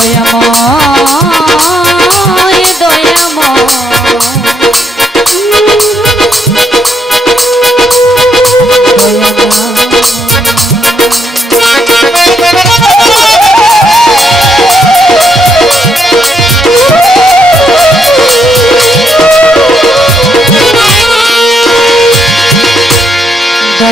foi amor.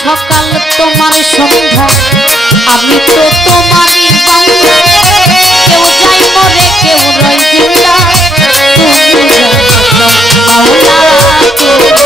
সকাল তোমার সন্ধ্যা আমি তো তোমারই বাংলা কেউ যাই মরে কেউ রই জিন্দা তুমি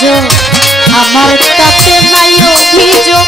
অভিযোগ। আমার তাতে নাই অভিযোগ।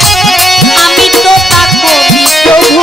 আমি তো তাকবি প্রভু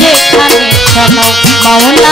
যেখানে শোনো মাওলা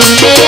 Yeah.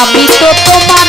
আমি তো তোমার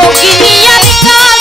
অগ্নি আর কাল